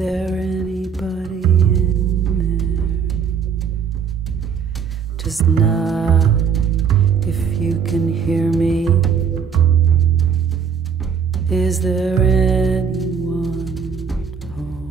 there anybody in there? Just nod if you can hear me. Is there anyone home?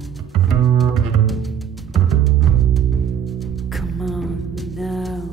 Come on now,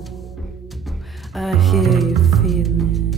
I hear you feeling.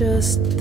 just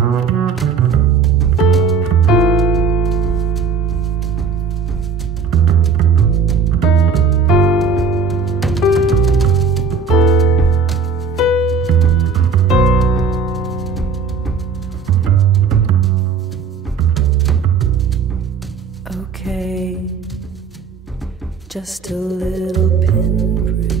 just a little pinprick.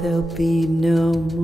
There'll be no more.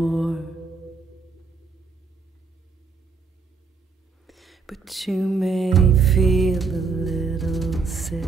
But you may feel a little sick.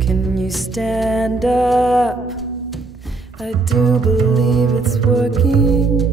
Can you stand up? I do believe it's working.